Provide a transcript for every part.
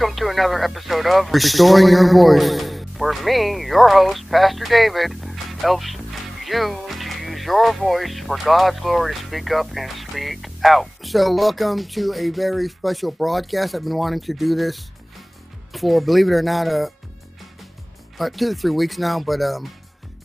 Welcome to another episode of Restoring Your Voice. where me, your host, Pastor David, helps you to use your voice for God's glory to speak up and speak out. So, welcome to a very special broadcast. I've been wanting to do this for, believe it or not, uh, about two to three weeks now. But um,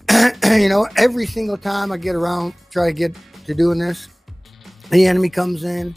you know, every single time I get around, try to get to doing this, the enemy comes in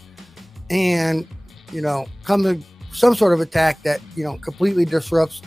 and you know comes to some sort of attack that you know completely disrupts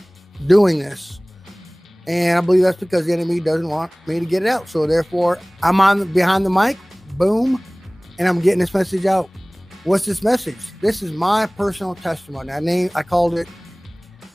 doing this. And I believe that's because the enemy doesn't want me to get it out. So therefore, I'm on the, behind the mic, boom, and I'm getting this message out. What's this message? This is my personal testimony. I named, I called it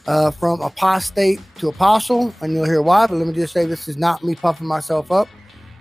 uh, from apostate to apostle, and you'll hear why. But let me just say, this is not me puffing myself up.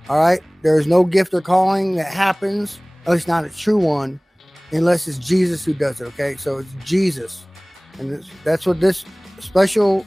All right, there is no gift or calling that happens, at least not a true one, unless it's Jesus who does it. Okay, so it's Jesus, and that's what this special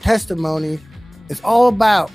testimony is all about.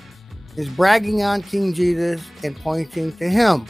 Is bragging on King Jesus and pointing to Him.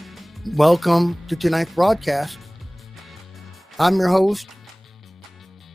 Welcome to tonight's broadcast. I'm your host,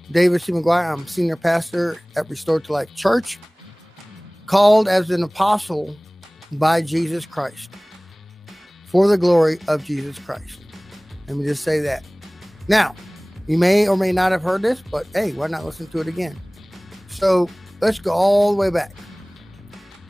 David C. McGuire. I'm senior pastor at Restored to Life Church, called as an apostle by Jesus Christ for the glory of Jesus Christ. Let me just say that. Now, you may or may not have heard this, but hey, why not listen to it again? So let's go all the way back.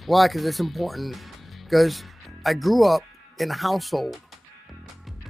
Why? Because it's important. Because I grew up in a household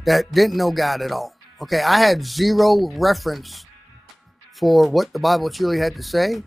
that didn't know God at all. Okay, I had zero reference for what the Bible truly had to say,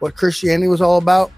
what Christianity was all about.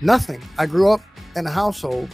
Nothing. I grew up in a household.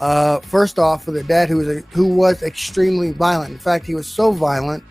Uh, first off, with a dad who was a, who was extremely violent. In fact, he was so violent.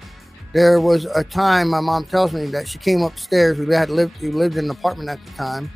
There was a time my mom tells me that she came upstairs. We had lived we lived in an apartment at the time,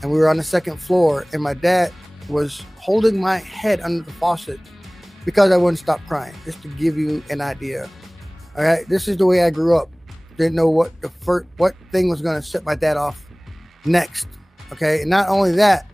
and we were on the second floor. And my dad was holding my head under the faucet because I wouldn't stop crying. Just to give you an idea. All right, this is the way I grew up. Didn't know what the first what thing was going to set my dad off next. Okay, and not only that,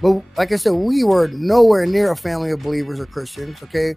but like I said, we were nowhere near a family of believers or Christians. Okay,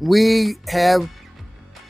we have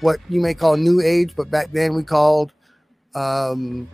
what you may call new age, but back then we called um,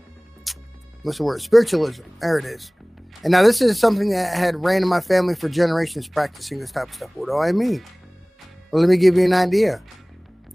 what's the word? Spiritualism. There it is. And now this is something that had ran in my family for generations, practicing this type of stuff. What do I mean? Well, let me give you an idea.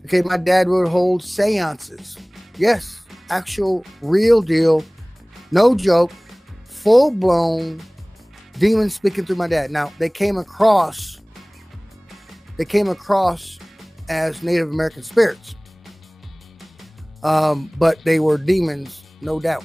Okay, my dad would hold seances. Yes, actual, real deal, no joke, full blown demons speaking through my dad. Now they came across, they came across as Native American spirits, um, but they were demons, no doubt.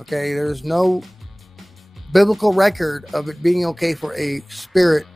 Okay, there's no biblical record of it being okay for a spirit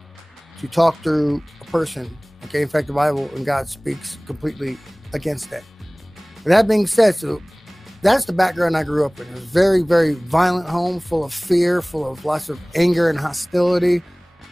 to talk through a person. Okay, in fact, the Bible and God speaks completely against that. But that being said, so that's the background I grew up in. It was very, very violent home, full of fear, full of lots of anger and hostility,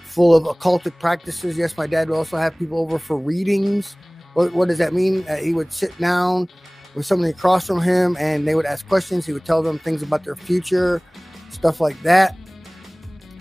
full of occultic practices. Yes, my dad would also have people over for readings. What, what does that mean? Uh, he would sit down with somebody across from him and they would ask questions. He would tell them things about their future, stuff like that.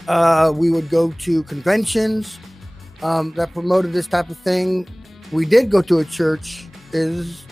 Uh, we would go to conventions um, that promoted this type of thing. We did go to a church, is,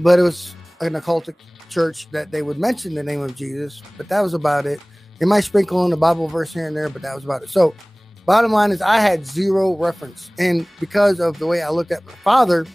but it was an occultic church that they would mention the name of Jesus, but that was about it. They might sprinkle in a Bible verse here and there, but that was about it. So, bottom line is, I had zero reference, and because of the way I looked at my father,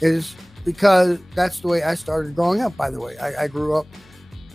is because that's the way I started growing up. By the way, I, I grew up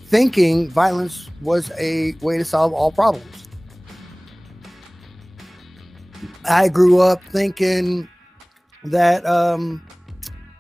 thinking violence was a way to solve all problems. I grew up thinking that um,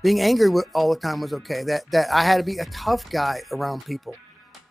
being angry with all the time was okay. That that I had to be a tough guy around people.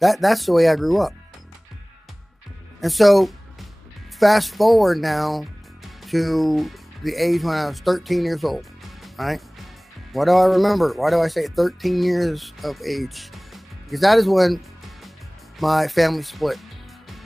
That that's the way I grew up. And so, fast forward now to the age when I was 13 years old. Right? What do I remember? Why do I say 13 years of age? Because that is when my family split.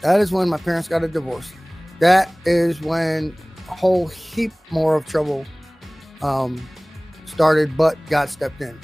That is when my parents got a divorce. That is when a whole heap more of trouble um, started, but God stepped in.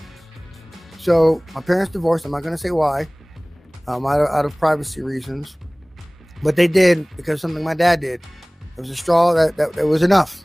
So my parents divorced. I'm not going to say why, um, out, of, out of privacy reasons, but they did because something my dad did. It was a straw that, that, that was enough.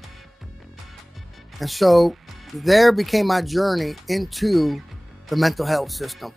And so there became my journey into the mental health system.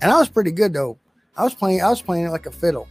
and I was pretty good though. I was playing I was playing it like a fiddle.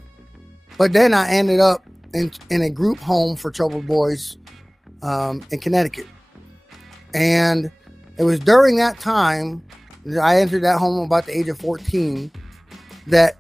But then I ended up in in a group home for troubled boys um, in Connecticut, and it was during that time that I entered that home about the age of 14 that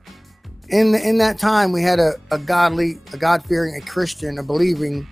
in the, in that time we had a, a godly, a God fearing, a Christian, a believing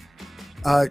uh,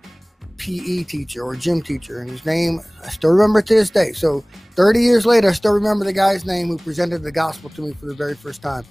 PE teacher or gym teacher, and his name I still remember to this day. So 30 years later, I still remember the guy's name who presented the gospel to me for the very first time,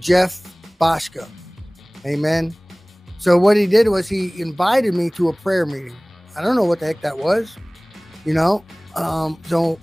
Jeff Boschka. Amen. So what he did was he invited me to a prayer meeting. I don't know what the heck that was, you know. Um, so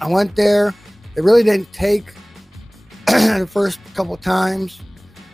I went there. It really didn't take the first couple times,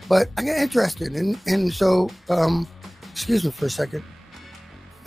but I got interested, and and so um, excuse me for a second.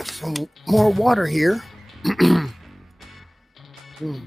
Some more water here. Hmm.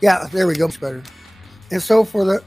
Yeah, there we go. Much better. And so for the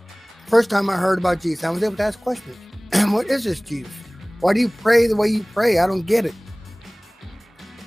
first time I heard about Jesus, I was able to ask questions. what is this Jesus? Why do you pray the way you pray? I don't get it.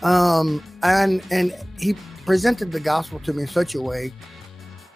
Um, and and he presented the gospel to me in such a way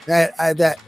that I that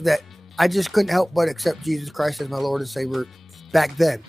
that I just couldn't help but accept Jesus Christ as my Lord and Savior back then.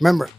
Remember,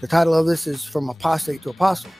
the title of this is from apostate to apostle.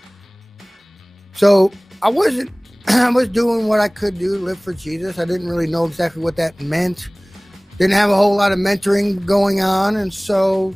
So I wasn't I was doing what I could do live for Jesus. I didn't really know exactly what that meant. Didn't have a whole lot of mentoring going on, and so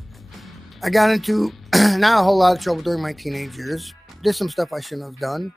I got into not a whole lot of trouble during my teenage years. Did some stuff I shouldn't have done.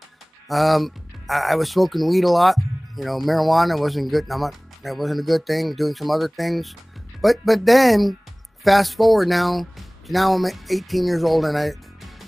Um, I, I, was smoking weed a lot. You know, marijuana wasn't good. I'm not, that wasn't a good thing. Doing some other things, but but then fast forward now. to Now I'm 18 years old and I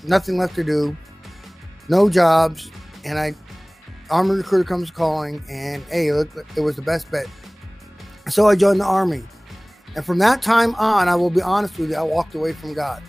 nothing left to do, no jobs, and I army recruiter comes calling and hey, look, it was the best bet. So I joined the army, and from that time on, I will be honest with you, I walked away from God.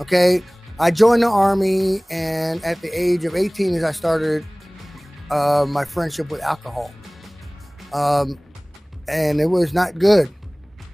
Okay, I joined the army, and at the age of 18, as I started uh, my friendship with alcohol, um, and it was not good.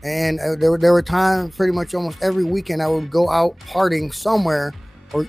And uh, there, there were times, pretty much almost every weekend, I would go out partying somewhere, or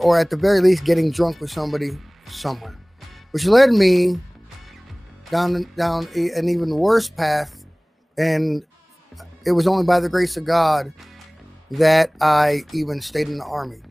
or at the very least, getting drunk with somebody somewhere, which led me down down an even worse path. And it was only by the grace of God that I even stayed in the army.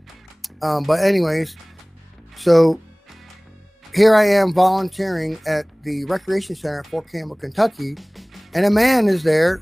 Um, but anyways, so here I am volunteering at the recreation center at Fort Campbell, Kentucky, and a man is there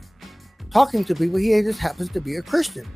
talking to people. He just happens to be a Christian.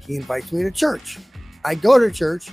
He invites me to church. I go to church,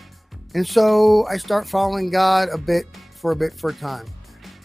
and so I start following God a bit for a bit for a time.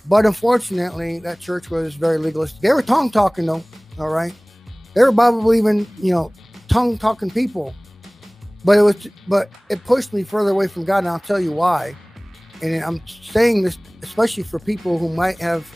But unfortunately, that church was very legalistic. They were tongue talking though. All right, they were Bible believing, you know, tongue talking people but it was but it pushed me further away from God, and I'll tell you why. And I'm saying this especially for people who might have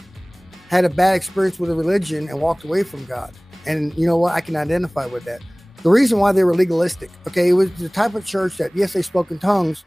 had a bad experience with a religion and walked away from God. And you know what? I can identify with that. The reason why they were legalistic, okay, it was the type of church that yes, they spoke in tongues,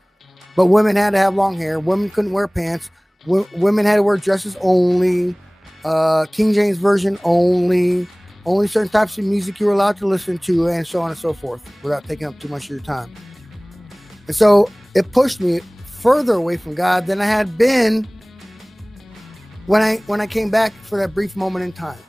but women had to have long hair, women couldn't wear pants, w- women had to wear dresses only, uh, King James version only only certain types of music you're allowed to listen to, and so on and so forth, without taking up too much of your time. And so it pushed me further away from God than I had been when I when I came back for that brief moment in time.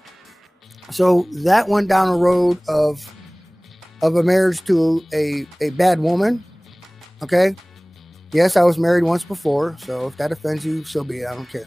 So that went down a road of of a marriage to a a bad woman. Okay. Yes, I was married once before, so if that offends you, so be it. I don't care.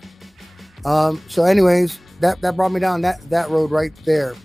Um, so, anyways, that that brought me down that that road right there.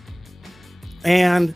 And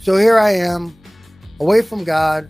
so here I am, away from God,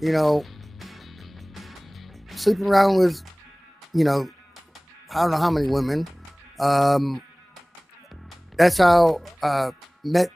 you know, sleeping around with, you know, I don't know how many women. Um, that's how uh, met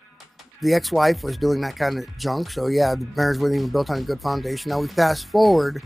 the ex-wife was doing that kind of junk. So yeah, the marriage wasn't even built on a good foundation. Now we fast forward.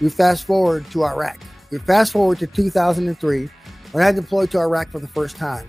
We fast forward to Iraq. We fast forward to 2003 when I deployed to Iraq for the first time.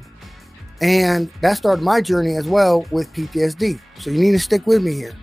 And that started my journey as well with PTSD. So you need to stick with me here.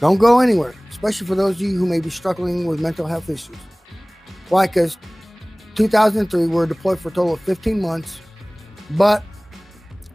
Don't go anywhere, especially for those of you who may be struggling with mental health issues. Why? Because 2003, we were deployed for a total of 15 months, but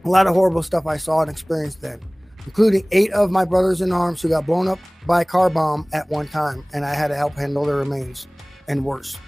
a lot of horrible stuff I saw and experienced then, including eight of my brothers in arms who got blown up by a car bomb at one time, and I had to help handle their remains and worse.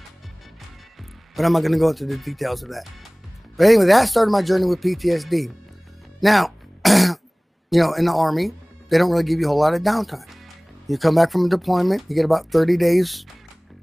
But I'm not going to go into the details of that. But anyway, that started my journey with PTSD. Now, you know, in the army, they don't really give you a whole lot of downtime. You come back from a deployment, you get about 30 days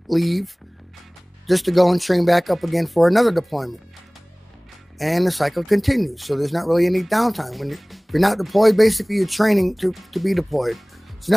leave just to go and train back up again for another deployment. And the cycle continues. So there's not really any downtime. When you're not deployed, basically you're training to, to be deployed. So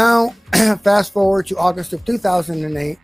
now, fast forward to August of 2008,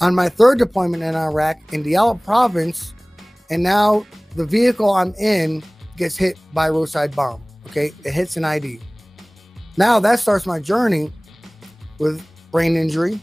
on my third deployment in Iraq in Diyala province, and now the vehicle I'm in gets hit by a roadside bomb. Okay, it hits an IED. Now that starts my journey with brain injury,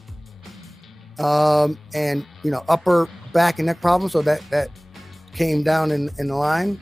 um, and you know upper back and neck problems. So that that came down in in the line.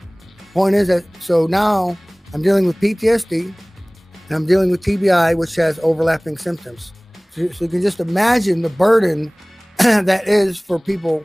Point is that so now I'm dealing with PTSD, and I'm dealing with TBI, which has overlapping symptoms. So, so you can just imagine the burden that is for people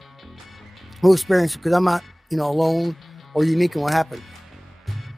who experience it because I'm not, you know, alone or unique in what happened.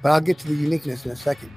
But I'll get to the uniqueness in a second.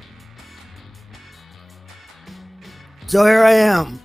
So here I am.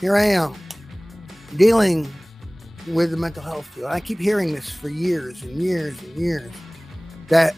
Here I am dealing with the mental health field. I keep hearing this for years and years and years that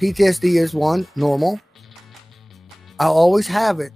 PTSD is one, normal. I'll always have it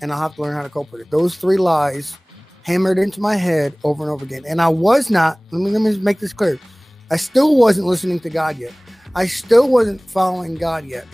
and I'll have to learn how to cope with it. Those three lies hammered into my head over and over again. And I was not, let me, let me make this clear. I still wasn't listening to God yet. I still wasn't following God yet.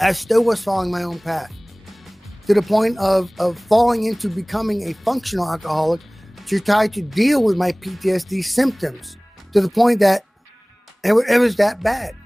I still was following my own path to the point of, of falling into becoming a functional alcoholic to try to deal with my PTSD symptoms to the point that it, it was that bad.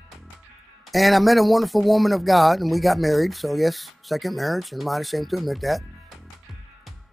And I met a wonderful woman of God and we got married. So, yes, second marriage. And I'm not ashamed to admit that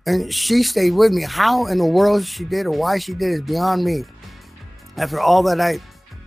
and she stayed with me. How in the world she did or why she did is beyond me. After all that I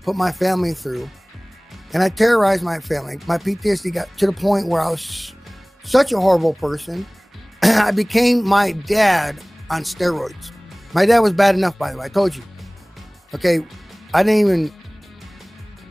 put my family through, and I terrorized my family. My PTSD got to the point where I was such a horrible person. I became my dad on steroids. My dad was bad enough, by the way. I told you. Okay, I didn't even,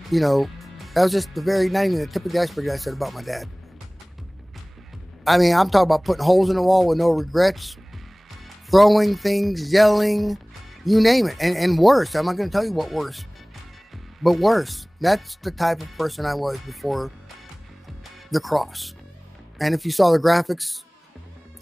you know, that was just the very not even the tip of the iceberg I said about my dad. I mean, I'm talking about putting holes in the wall with no regrets, throwing things, yelling, you name it, and, and worse. I'm not going to tell you what worse, but worse. That's the type of person I was before the cross. And if you saw the graphics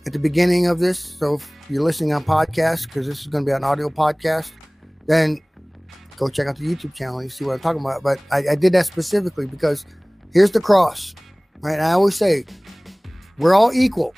at the beginning of this, so if you're listening on podcast, because this is going to be an audio podcast, then go check out the YouTube channel and you see what I'm talking about. But I, I did that specifically because here's the cross, right? And I always say we're all equal.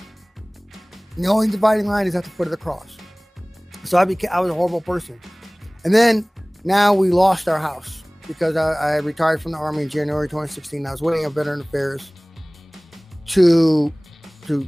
The only dividing line is at the foot of the cross. So I became I was a horrible person. And then now we lost our house because I, I retired from the army in January 2016. I was waiting on Veteran Affairs to to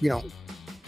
you know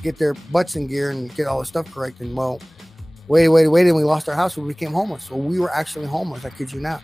get their butts in gear and get all the stuff correct. And well, wait, wait, wait, and we lost our house. So we became homeless. So we were actually homeless. I kid you not.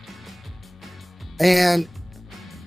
And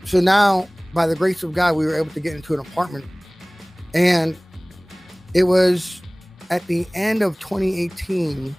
so now, by the grace of God, we were able to get into an apartment and it was at the end of 2018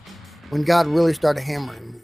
when God really started hammering me.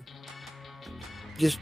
Just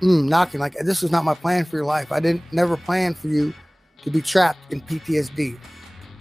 mm, knocking like this is not my plan for your life. I didn't never plan for you to be trapped in PTSD.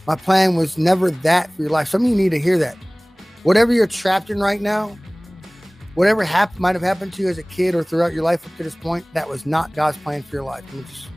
My plan was never that for your life. Some of you need to hear that. Whatever you're trapped in right now, whatever hap- might have happened to you as a kid or throughout your life up to this point, that was not God's plan for your life. Just,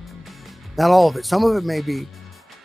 not all of it. Some of it may be,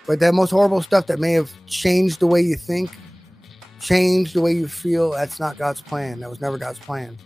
but that most horrible stuff that may have changed the way you think, changed the way you feel, that's not God's plan. That was never God's plan.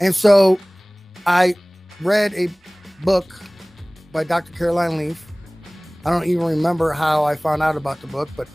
And so I read a book by Dr. Caroline Leaf. I don't even remember how I found out about the book, but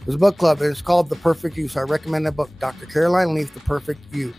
it was a book club and it's called The Perfect You. So I recommend that book, Dr. Caroline Leaf, The Perfect You.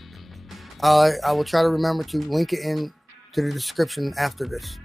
Uh, I will try to remember to link it in to the description after this.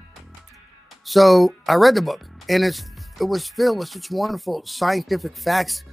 So I read the book and it's it was filled with such wonderful scientific facts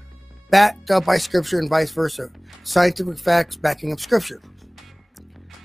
backed up by scripture and vice versa. Scientific facts backing up scripture.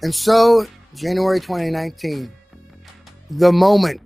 And so, January 2019, the moment,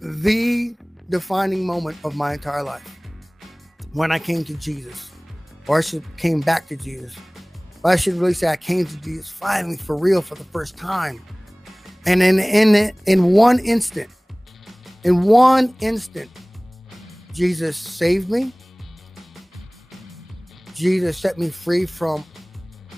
the defining moment of my entire life, when I came to Jesus, or I should came back to Jesus. But I should really say I came to Jesus finally for real for the first time. And in in in one instant, in one instant, Jesus saved me. Jesus set me free from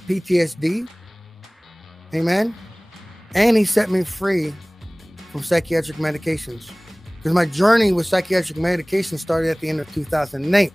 PTSD. Amen. and he set me free from psychiatric medications because my journey with psychiatric medication started at the end of 2008.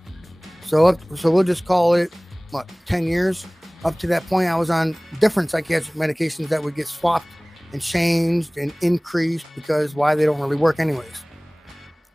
So, up, so we'll just call it what 10 years. Up to that point, I was on different psychiatric medications that would get swapped and changed and increased because why they don't really work anyways.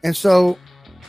And so,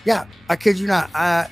yeah, I kid you not, I,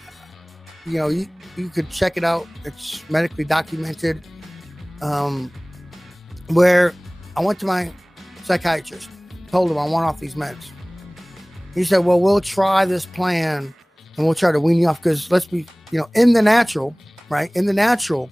you know, you you could check it out. It's medically documented. Um, where I went to my psychiatrist, told him I want off these meds. He said, Well, we'll try this plan and we'll try to wean you off because let's be, you know, in the natural, right? In the natural,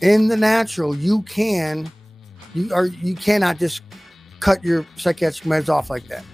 in the natural, you can, you are, you cannot just cut your psychiatric meds off like that.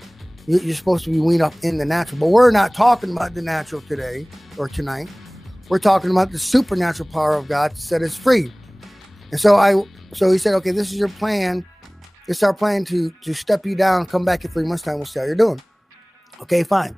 You're supposed to be weaned off in the natural, but we're not talking about the natural today or tonight. We're talking about the supernatural power of God to set us free. And so I, so he said, okay, this is your plan it's our plan to to step you down, come back in three months' time. We'll see how you're doing. Okay, fine.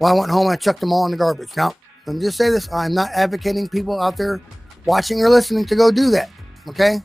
Well, I went home I chucked them all in the garbage. Now, let me just say this: I'm not advocating people out there watching or listening to go do that. Okay,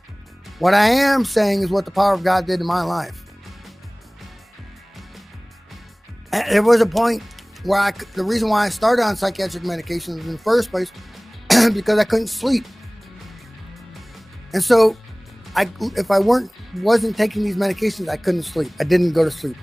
what I am saying is what the power of God did in my life. There was a point where I, the reason why I started on psychiatric medications in the first place, because I couldn't sleep. And so I if I weren't wasn't taking these medications, I couldn't sleep. I didn't go to sleep.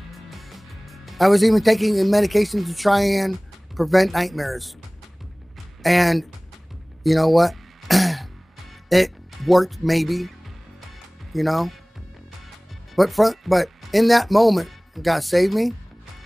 I was even taking medications to try and prevent nightmares. And you know what? it worked maybe, you know. But from but in that moment, God saved me,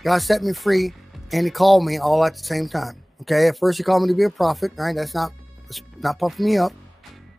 God set me free, and he called me all at the same time. Okay. At first he called me to be a prophet, right? That's not that's not puffing me up.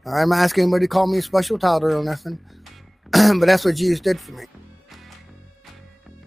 All right, I'm not asking anybody to call me a special title or nothing, but that's what Jesus did for me.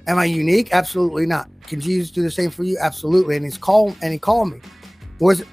Am I unique? Absolutely not. Can Jesus do the same for you? Absolutely. And he's called and he called me. Was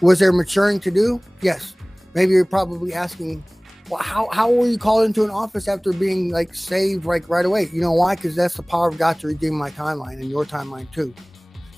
was there maturing to do? Yes. Maybe you're probably asking, well, how how were you called into an office after being like saved like right away? You know why? Because that's the power of God to redeem my timeline and your timeline too.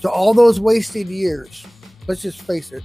So all those wasted years, let's just face it,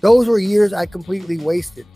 those were years I completely wasted.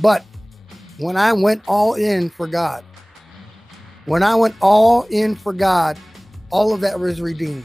But when I went all in for God, when I went all in for God, all of that was redeemed.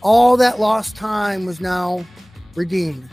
All that lost time was now redeemed.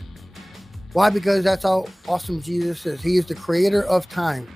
Why? Because that's how awesome Jesus is. He is the creator of time.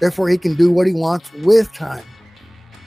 Therefore, he can do what he wants with time.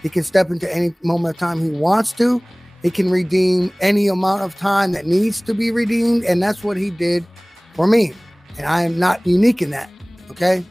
He can step into any moment of time he wants to. He can redeem any amount of time that needs to be redeemed. And that's what he did for me. And I am not unique in that. Okay.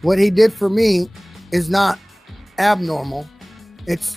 What he did for me is not abnormal, it's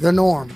the norm.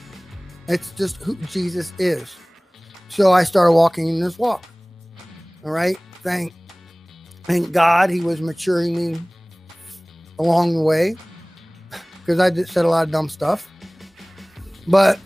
It's just who Jesus is. So I started walking in this walk. All right. Thank thank God he was maturing me along the way because I did said a lot of dumb stuff. But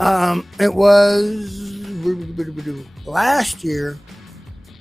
um, it was last year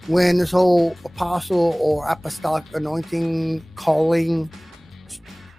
when this whole apostle or apostolic anointing calling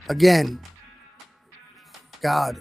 again god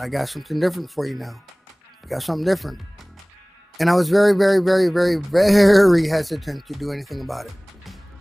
i got something different for you now. I got something different. And i was very very very very very hesitant to do anything about it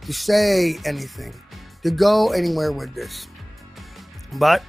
to say anything to go anywhere with this. But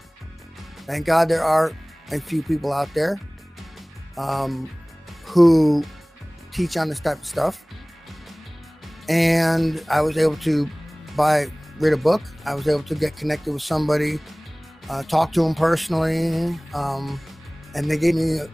thank god there are a few people out there um, who teach on this type of stuff and I was able to buy read a book. I was able to get connected with somebody, uh, talk to them personally, um, and they gave me a,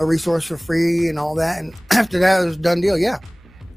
a, resource for free and all that. And after that, it was done deal. Yeah.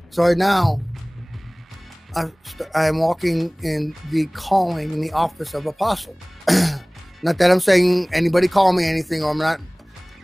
So now, I, I'm walking in the calling in the office of apostle. not that I'm saying anybody call me anything, or I'm not.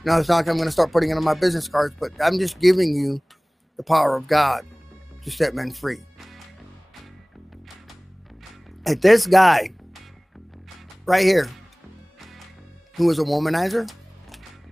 No, it's not like I'm going to start putting it on my business cards, but I'm just giving you the power of God to set men free. And this guy right here, who was a womanizer.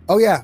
Oh yeah,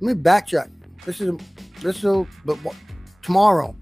let me backtrack. This is this is but tomorrow.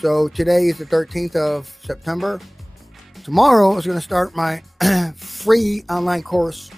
So today is the 13th of September. Tomorrow is going to start my free online course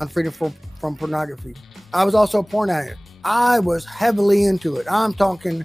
on freedom from, from pornography. I was also a porn addict. I was heavily into it. I'm talking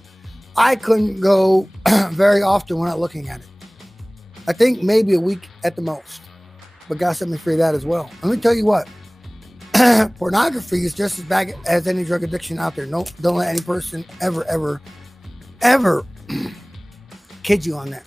I couldn't go very often without looking at it. I think maybe a week at the most. But God set me free of that as well. Let me tell you what. pornography is just as bad as any drug addiction out there. No, don't let any person ever, ever, ever kid you on that.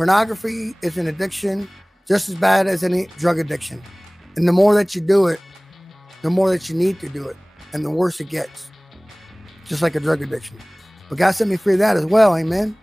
Pornography is an addiction just as bad as any drug addiction. And the more that you do it, the more that you need to do it, and the worse it gets. Just like a drug addiction. But God set me free of that as well. Amen.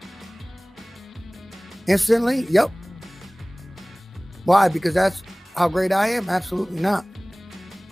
Instantly, yep. Why? Because that's how great I am? Absolutely not.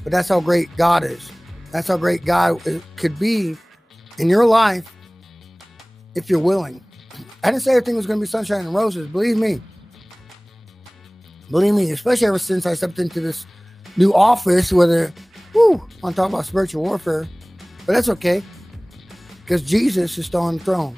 But that's how great God is. That's how great God could be in your life if you're willing. I didn't say everything was going to be sunshine and roses. Believe me. Believe me, especially ever since I stepped into this new office, whether, whoo, I'm talking about spiritual warfare, but that's okay because Jesus is still on the throne.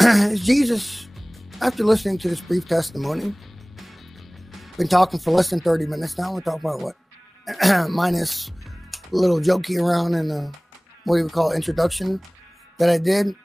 Jesus, after listening to this brief testimony, been talking for less than 30 minutes now. We're talking about what? minus a little jokey around in the uh, what do you call it, introduction that I did.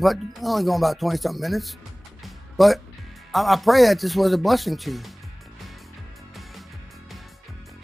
But only going about 20 something minutes. But I, I pray that this was a blessing to you.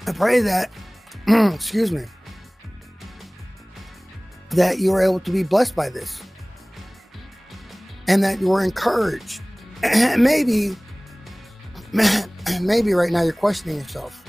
I pray that, excuse me, that you were able to be blessed by this and that you were encouraged. And maybe, maybe right now you're questioning yourself.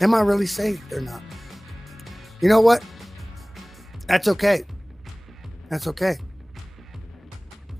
Am I really saved or not? You know what? That's okay. That's okay.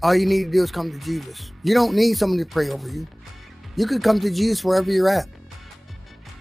All you need to do is come to Jesus. You don't need someone to pray over you. You could come to Jesus wherever you're at.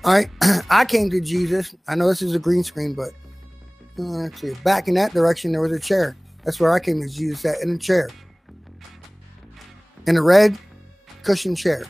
All right. I came to Jesus. I know this is a green screen, but uh, actually, back in that direction, there was a chair. That's where I came to Jesus at in a chair. In a red cushion chair.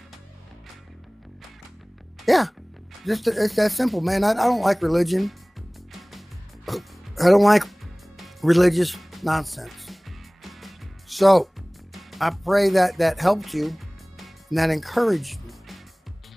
Yeah, just it's that simple, man. I, I don't like religion. I don't like religious nonsense. So I pray that that helped you and that encouraged you.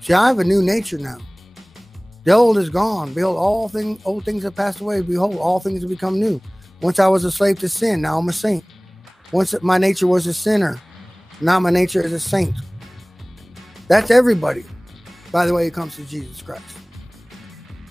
See, I have a new nature now. The old is gone. Behold, all things old things have passed away. Behold, all things have become new. Once I was a slave to sin, now I'm a saint. Once my nature was a sinner, now my nature is a saint. That's everybody by the way it comes to Jesus Christ.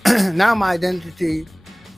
now my identity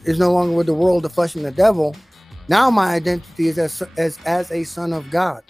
is no longer with the world, the flesh, and the devil. Now my identity is as, as, as a son of God.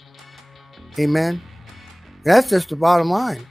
Amen. That's just the bottom line.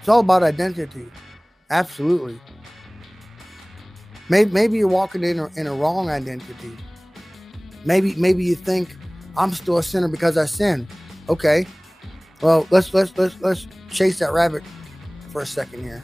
It's all about identity. Absolutely. Maybe, maybe you're walking in a, in a wrong identity. Maybe maybe you think I'm still a sinner because I sin. Okay. Well, let's let's let's let's chase that rabbit for a second here.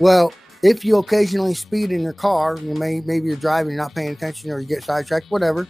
Well, if you occasionally speed in your car, you may maybe you're driving, you're not paying attention, or you get sidetracked, whatever.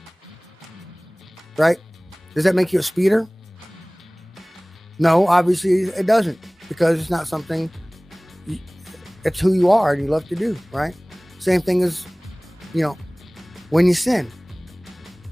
Right? Does that make you a speeder? No, obviously it doesn't, because it's not something. It's who you are and you love to do, right? Same thing as, you know, when you sin.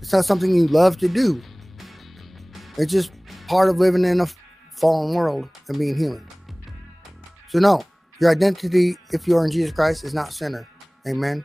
It's not something you love to do. It's just part of living in a fallen world and being human. So, no, your identity, if you are in Jesus Christ, is not sinner. Amen.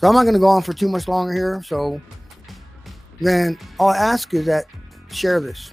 So, I'm not going to go on for too much longer here. So, then all I ask is that share this.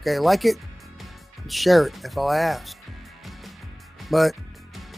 Okay, like it, share it. That's all I ask. But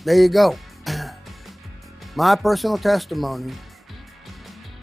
there you go. My personal testimony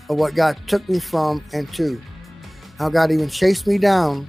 of what God took me from and to, how God even chased me down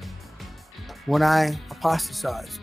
when I apostatized,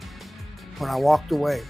when I walked away.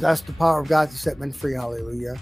That's the power of God to set men free. Hallelujah.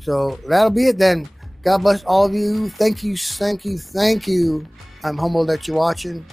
So that'll be it then. God bless all of you. Thank you, thank you, thank you. I'm humbled that you're watching.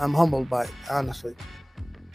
I'm humbled by it, honestly.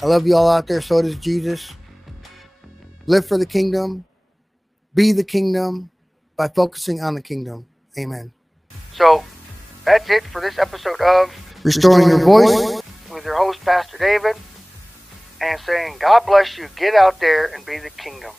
I love you all out there. So does Jesus. Live for the kingdom. Be the kingdom by focusing on the kingdom. Amen. So that's it for this episode of Restoring, Restoring Your, voice. voice with your host, Pastor David and saying, God bless you. Get out there and be the kingdom.